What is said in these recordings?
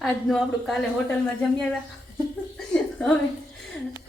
આજનું આપણું કાલે હોટલમાં જમ્યા હતા હવે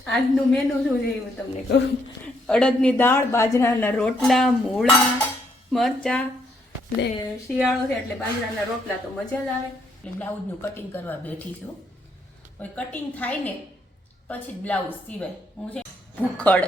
આજનું મેનુ શું છે હું તમને કહું. અડદની દાળ, બાજરાના રોટલા, મૂળા, મરચાં એટલે શિયાળો છે એટલે બાજરાના રોટલા તો મજા જ આવે. એટલે બ્લાઉઝનું કટિંગ કરવા બેઠી છું. હવે કટિંગ થાય ને પછી જ બ્લાઉઝ સિવાય. હું છે ભૂખડ.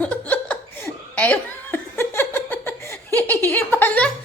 એ પાછા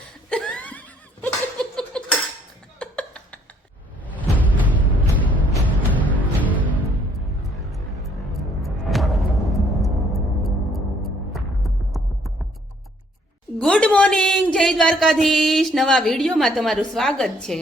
દ્વારકાધીશ નવા વિડીયોમાં તમારું સ્વાગત છે.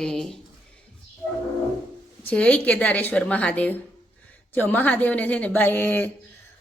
જય કેદારેશ્વર મહાદેવ. જો મહાદેવને છે ને બાએ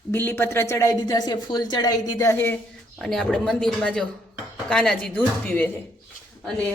બિલીપત્ર ચડાવી દીધા છે ફૂલ ચડાવી દીધા છે અને આપણે મંદિરમાં જો કાનાજી દૂધ પીવે છે. અને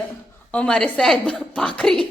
અમારે સાહેબ ભાખરી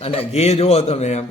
અને ઘી જુઓ તમે એમ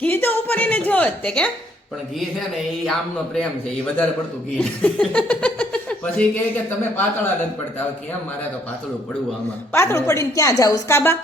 ઘી તો ઉપર એને જો તે કે પણ ઘી છે ને એ આમનો પ્રેમ છે એ વધારે પડતું ઘી. પછી કહે કે તમે પાતળા નથી પડતા. હવે કેમ મારે તો પાતળું પડવું આમાં? પાતળું પડીને ક્યાં જાવું? કાબા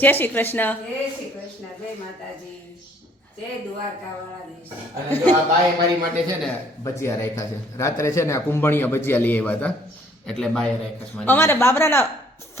જય શ્રી કૃષ્ણ. જય શ્રી કૃષ્ણ. જય માતાજી. અને જો આ બાએ મારી માટે છે ને ભજીયા રાખ્યા છે. રાત્રે છે ને આ કુંભણિયા ભજીયા લઈ આવ્યા હતા. એટલે બાએ રાખ્યા છે મારી અમારે બાબરાના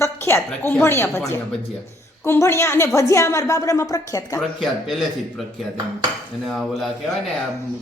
પ્રખ્યાત કુંભણિયા ભજીયા. ભજીયા. કુંભણિયા અને ભજીયા અમારા બાબરામાં પ્રખ્યાત કા? પ્રખ્યાત પહેલેથી જ પ્રખ્યાત એમ. અને ઓલા કહેવાય ને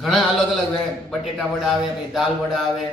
ઘણા અલગ અલગ બટેટા વડા આવે પછી દાલ વડા આવે.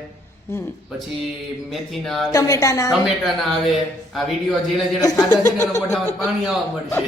પછી મેથીના આવે ટમેટાના. ટમેટાના આવે. આ વીડિયો જેને જેને ખાધા છે ને એના મોઢામાં પાણી આવવા મળશે.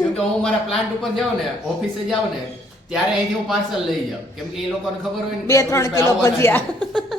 કેમ કે હું મારા પ્લાન્ટ ઉપર જાઉં ને ઓફિસે જાઉં ને ત્યારે અહીંથી હું પાર્સલ લઈ જાઉં. કેમ કે એ લોકોને ખબર હોય ને બે ત્રણ કિલો ભજીયા.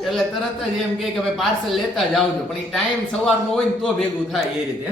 એટલે તરત જ એમ કે ભાઈ પાર્સલ લેતા જાવ છો. પણ એ ટાઈમ સવારનો હોય ને તો ભેગું થાય એ રીતે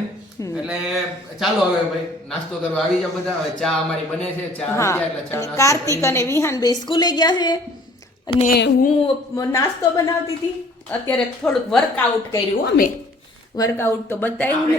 એટલે ચાલો હવે ભાઈ નાસ્તો કરવા આવી જાવ બધા. હવે ચા અમારી બને છે ચા આવી જાય એટલે ચા કાર્તિક અને વિહાન બે સ્કૂલે ગયા છે. અને હું નાસ્તો બનાવતી હતી. અત્યારે થોડુંક વર્કઆઉટ કર્યું અમે વર્કઆઉટ તો બતાવ્યું ને.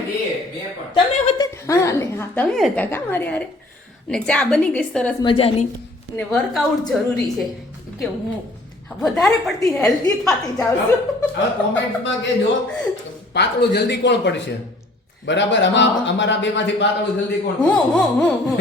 તમે હતા હા ને હા તમે હતા કા મારે હારે? ને ચા બની ગઈ સરસ મજાની. ને વર્કઆઉટ જરૂરી છે કે હું વધારે પડતી હેલ્ધી થતી જાઉં છું. હવે કોમેન્ટમાં કહેજો પાતળું જલ્દી કોણ પડશે? બરાબર? અમારા બે માંથી પાતળું જલ્દી કોણ હું? હું હું હું.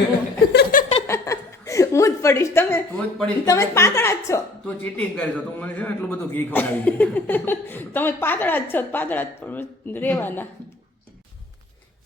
હું હું જ પડીશ. તમે તું જ પડીશ. તમે પાતળા જ છો. તું ચીટિંગ કરશો તું મને છે એટલું બધું ઘી ખવડાવી તમે પાતળા જ છો પાતળા જ રહેવાના.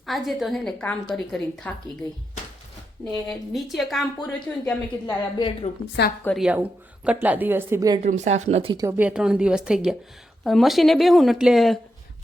આજે તો છે ને કામ કરી કરીને થાકી ગઈ. ને નીચે કામ પૂરું થયું ને ત્યાં મેં કીધું આ બેડરૂમ સાફ કરી આવું. કેટલા દિવસથી બેડરૂમ સાફ નથી થયો? બે ત્રણ દિવસ થઈ ગયા. મશીને બેહું ને એટલે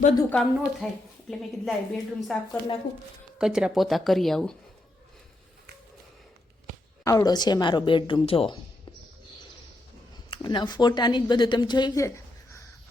બધું કામ ન થાય. એટલે મેં કીધું બેડરૂમ સાફ કરી નાખું કચરા પોતા કરી આવું. આવડો છે મારો બેડરૂમ જોવો અને ફોટાની જ બધું તમે જોયું છે?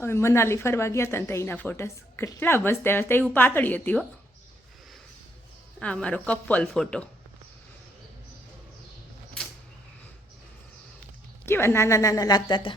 અમે મનાલી ફરવા ગયા હતા ને ત્યાંના ફોટા કેટલા મસ્ત આવ્યા હતા. એવું પાતળી હતી હો. આ મારો કપલ ફોટો. કેવા નાના નાના લાગતા હતા.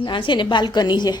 ના, છે ને બાલ્કની છે.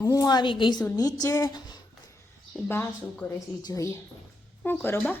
હું આવી ગઈ છું નીચે. બા શું કરે છે જોઈએ. શું કરો બા?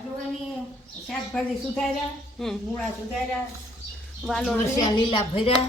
આલુવાની શાકભાજી સુધાર્યા મૂળા સુધાર્યા વાલો લીલા ભર્યા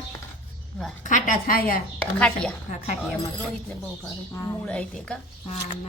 ખાટા થાયા. ખાટિયા. ખાટિયામાં રોહિતને બહુ ભાવે. હા. તે કા?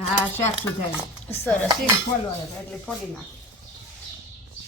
હા શાક સુધાર્યું. સરસ. સીલ ફોલવાનું એટલે ફોડી નાખ.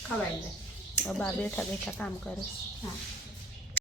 ખવાઈ જાય. બા બેઠા બેઠા કામ કરે. હા.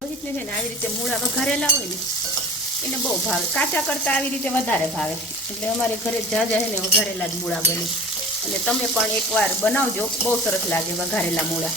રોહિતને છે ને આવી રીતે મૂળા વઘારેલા હોય ને એને બહુ ભાવે. કાચા કરતાં આવી રીતે વધારે ભાવે. એટલે અમારે ઘરે જાજા છે ને વઘારેલા જ મૂળા બને. અને તમે પણ એકવાર બનાવજો. બહુ સરસ લાગે વઘારેલા મૂળા.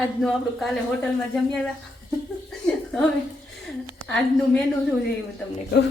આજનું આપણું કાલે હોટલમાં જમી આવ્યા. હવે આજનું મેનુ શું છે હું તમને કહું.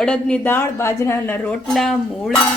અડદની દાળ, બાજરાના રોટલા, મૂળા,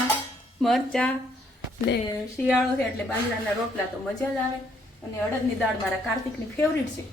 મરચાં એટલે શિયાળો છે એટલે બાજરાના રોટલા તો મજા જ આવે. અને અડદની દાળ મારા કાર્તિકની ફેવરિટ છે.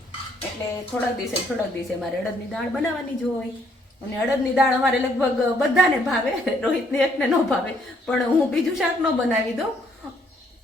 એટલે થોડાક દિવસે થોડાક દિવસે મારે અડદની દાળ બનાવવાની જ હોય. અને અડદની દાળ અમારે લગભગ બધાને ભાવે, રોહિતને એકને ન ભાવે. પણ હું બીજું શાક ન બનાવી દઉં.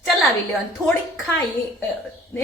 ચલાવી લેવાનું. થોડીક ખાઈ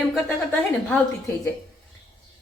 એમ કરતાં કરતાં છે ને ભાવતી થઈ જાય.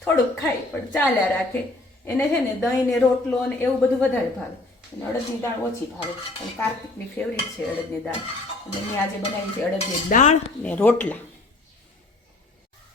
થોડુંક ખાઈ, પણ ચાલ્યા રાખે. એને છે ને દહીં ને રોટલો ને એવું બધું વધારે ભાવે. અને અડદની દાળ ઓછી ભાવે. અને કાર્તિકની ફેવરિટ છે અડદની દાળ. અને મેં આજે બનાવી છે અડદની દાળ ને રોટલા.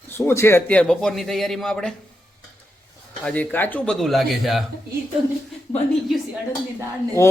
શું છે અત્યારે બપોરની તૈયારીમાં આપણે? આજે કાચું બધું લાગે છે આ. ઈ તો બની ગયું છે અડદની દાળ ને. ઓ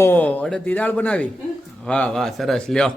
અડદની દાળ બનાવી? વાહ વાહ સરસ. લ્યો.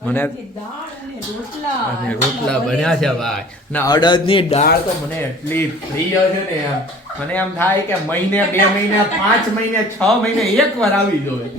મને અને રોટલા. અને રોટલા બન્યા છે ભાઈ ના અડદની દાળ તો મને એટલી પ્રિય છે ને મને એમ થાય કે મહિને બે મહિને પાંચ મહિને છ મહિને એક વાર આવી જોઈએ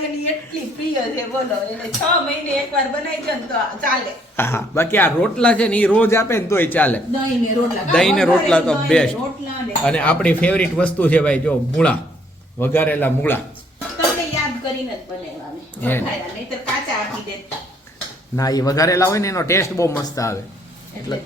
અડદની એટલી પ્રિય છે બોલો એને છ મહિને એકવાર બનાવી દો ને તો ચાલે. હા બાકી આ રોટલા છે ને એ રોજ આપે ને તોય ચાલે. દહીં ને રોટલા. દહીં ને રોટલા તો ને. અને આપણી ફેવરિટ વસ્તુ છે ભાઈ જો મૂળા. વઘારેલા મૂળા. તમને યાદ કરીને જ બનાવ્યા અમે હે. કાચા આપી દે. ના એ વઘારેલા હોય ને એનો ટેસ્ટ બહુ મસ્ત આવે. એટલે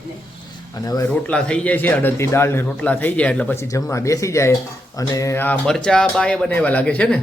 અને હવે રોટલા થઈ જાય છે અડદની દાળ ને રોટલા થઈ જાય એટલે પછી જમવા બેસી જાય. અને આ મરચા બાએ બનાવ્યા લાગે છે ને?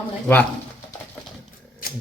હમણાં વાહ.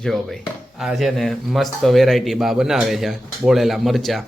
જો ભાઈ આ છે ને મસ્ત વેરાયટી બા બનાવે છે બોળેલા મરચા.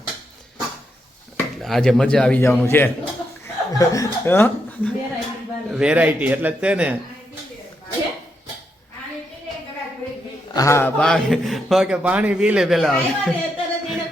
આજે મજા આવી જવાનું છે. વેરાયટી એટલે છે તે ને. હા બા કે પાણી પી લે પેલા.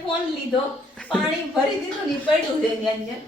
ફોન લીધો. પાણી ભરી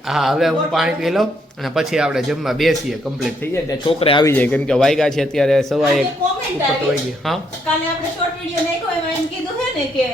હા હવે હું પાણી પી લઉં અને પછી આપણે જમવા બેસીએ કમ્પ્લીટ થઈ જાય ત્યાં છોકરે આવી જાય કેમ કે વાયગા છે અત્યારે સવા એક ઉપર તો વાગી હા. કાલે આપણે શોર્ટ વિડિયો નાખ્યો એમાં એમ કીધું છે ને કે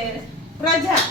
પ્રજા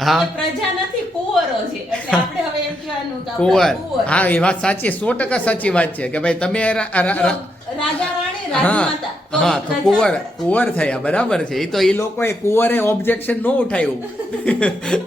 હા. પ્રજા નથી કુંવરો છે. એટલે આપણે હવે એમ કહેવાનું કે કુંવર. હા એ વાત સાચી સો ટકા સાચી વાત છે કે ભાઈ તમે રાજા રાણી હા રાજમાતા હા તો કુંવર કુંવર થયા બરાબર છે. એ તો એ લોકોએ કુંવરે ઓબ્જેક્શન ન ઉઠાવ્યું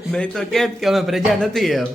નહીં તો કે કે અમે પ્રજા નથી એમ.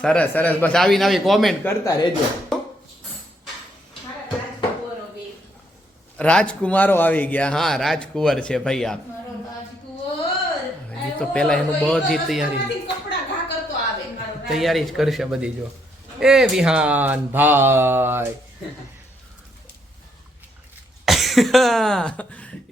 સરસ સરસ. બસ આવીને આવી કોમેન્ટ કરતા રહેજો. રાજકુમારો આવી ગયા. હા રાજકુંવર છે ભાઈ આ મારો રાજકુંવર એ તો પહેલા એનું બધી તૈયારી. તૈયારી જ કરશે બધી જો. એ વિહાન ભાઈ.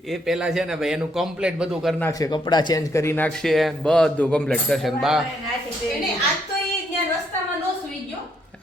એ પેલા છે ને ભાઈ એનું કમ્પ્લેટ બધું કરી નાખશે કપડાં ચેન્જ કરી નાખશે બધું કમ્પ્લેટ કરશે બા. આજ તો ઈ ત્યાં રસ્તામાં નો સુઈ ગયો નહીંતર ઈ ત્યાં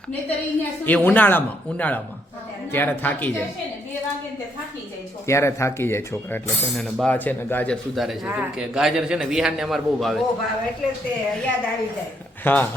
એ ઉનાળામાં ઉનાળામાં. ત્યારે થાકી જાય. છે ને, બે વાગે ને તે થાકી જાય છોકરો. ત્યારે થાકી જાય છોકરા એટલે છે ને બા છે ને ગાજર સુધારે છે. કેમ કે ગાજર છે ને વિહાન ને અમારે બહુ ભાવે. એટલે તે યાદ આવી જાય. હા.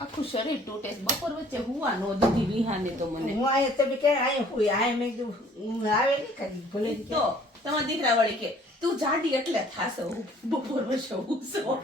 આખું શરીર તૂટે બપોર વચ્ચે હુવા નો દીધી વિહાને તો મને. હું અહીંયા તમે કે અહીંયા હુઈ અહીંયા મેં કીધું આવે નહીં કદી ભલે તો તમારા દીકરા વળી કે તું જાડી એટલે થાશે બપોર વચ્ચે હુંશો.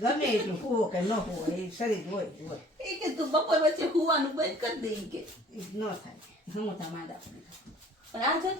ગમે એટલું કૂવો કે ન હુવો એ શરીર હોય હોય. એ કે તું બપોર વચ્ચે હોવાનું બંધ કરી દે કે. ન થાય. હું તો માંદા પણ આ છે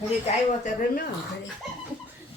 ઘડીક આવ્યો ત્યારે ન ને ઘડીક.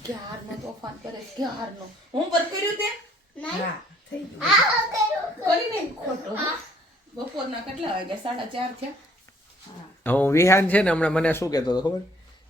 ક્યારનો તોફાન કરે ક્યારનો? હું પર કર્યું તે? હા થઈ ગયું. કરીને ખોટો. બપોરના કેટલા વાગ્યા? સાડા ચાર થયા? હું વિહાન છે ને હમણાં મને શું કહેતો હતો ખબર?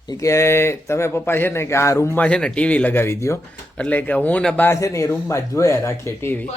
કે તમે પપ્પા છે ને કે આ રૂમમાં છે ને ટીવી લગાવી દ્યો. એટલે કે હું ને બા છે ને એ રૂમમાં જોયા રાખીએ ટીવી.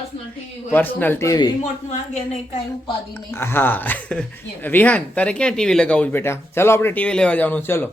પર્સનલ ટીવી હા વિહાન તારે ક્યાં ટીવી લગાવવું બેટા? ચલો આપણે ટીવી લેવા જવાનું ચલો.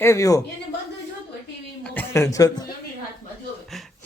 એ વિહો.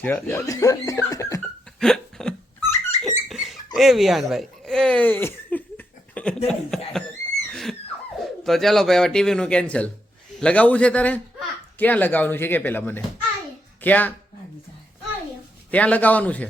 એ વિહાન ભાઈ એ. તો ચાલો ભાઈ હવે ટીવીનું કેન્સલ લગાવવું છે તારે? ક્યાં લગાવવાનું છે? કે પેલા મને? ક્યાં? ત્યાં લગાવવાનું છે?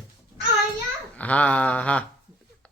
હા હા.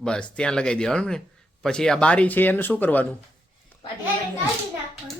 બસ ત્યાં લગાવી દેવાનું ને? પછી આ બારી છે એને શું કરવાનું?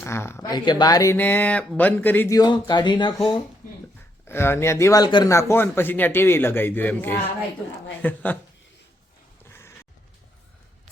હા એ કે બારીને બંધ કરી દો કાઢી નાખો. ત્યાં દિવાલ કરી નાખો અને પછી ત્યાં ટીવી લગાવી દો એમ કે.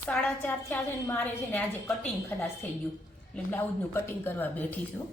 સાડા ચાર થયા છે ને મારે છે ને આજે કટિંગ ખલાસ થઈ ગયું. એટલે બ્લાઉઝનું કટિંગ કરવા બેઠી છું.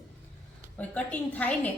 હવે કટિંગ થાય ને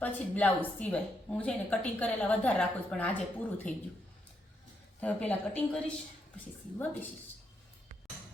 પછી જ બ્લાઉઝ સિવાય હું છે ને કટિંગ કરેલા વધારે રાખું છું, પણ આજે પૂરું થઈ ગયું. હવે પહેલાં કટિંગ કરીશ, પછી સીવવા બેસીશ.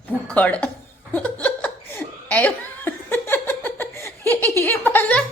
ભૂખડ. એ પાછા.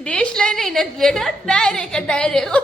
ડીશ લઈને નથી બેઠા ડાયરેક્ટ ડાયરેક્ટ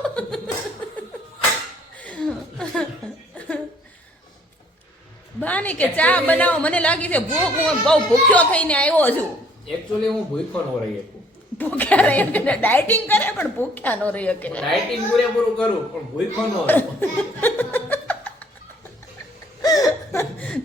બાને કે ચા બનાવો? મને લાગી છે ભૂખ હું બહુ ભૂખ્યો થઈને આવ્યો છું. એકચ્યુઅલી હું ભૂખ્યો નો રહી શકું. ભૂખ્યા રહી શકે ડાયટિંગ કરે પણ ભૂખ્યા નો રહી શકે. ડાયટિંગ પૂરેપૂરું કરું પણ ભૂખ્યો નો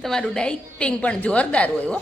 તમારું ડાયટિંગ પણ જોરદાર હોય હો.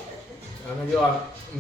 અને જો આ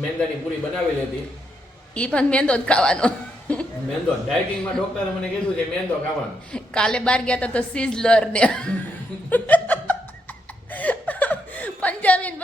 મેંદાની પૂરી બનાવી લેતી. એ પણ મેંદો જ ખાવાનો. મેંદો ડાયટિંગમાં ડોક્ટરે મને કીધું છે મેંદો ખાવાનો. કાલે બહાર ગયા હતા તો સિઝલર ને.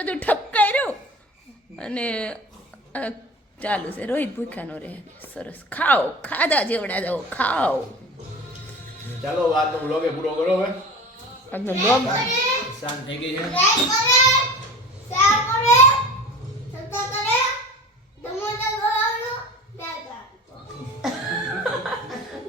બધું ઠપકાર્યું અને ચાલુ છે. રોહિત ભૂખ્યાનો રહે. સરસ. ખાઓ. ખાધા જેવડા જાઓ. ખાઓ. ચાલો આજનો બ્લોગે પૂરો કરો હવે આજનો બ્લોગ શાંત થઈ ગઈ છે.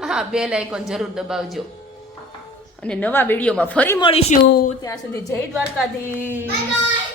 હા બેલ આઇકોન જરૂર દબાવજો. અને નવા વિડીયોમાં ફરી મળીશું. ત્યાં સુધી જય દ્વારકાધીશ.